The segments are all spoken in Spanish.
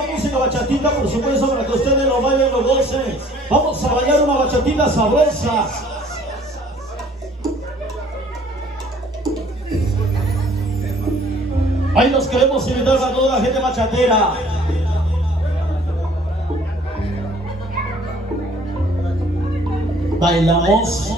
una música bachatita, por supuesto, para que ustedes lo bailen, los gocen. Vamos a bailar una bachatita sabrosa. Ahí nos queremos invitar a toda la gente bachatera. Bailamos.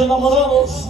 enamorados.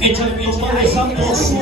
Echa el de Santos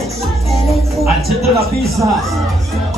al centro de la pista.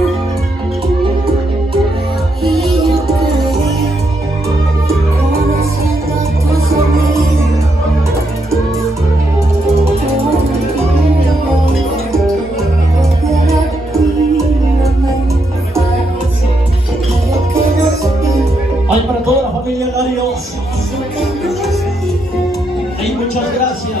gracias.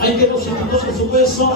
Hay que los en su beso.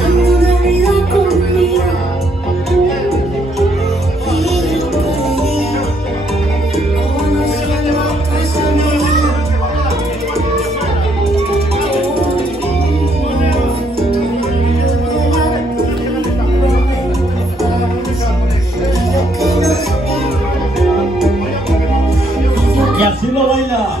Si sí lo baila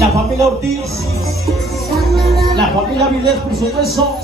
la familia Ortiz, la familia Vilés, por supuesto.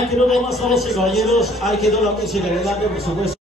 Hay que no más a los caballeros, hay que no la música, por supuesto.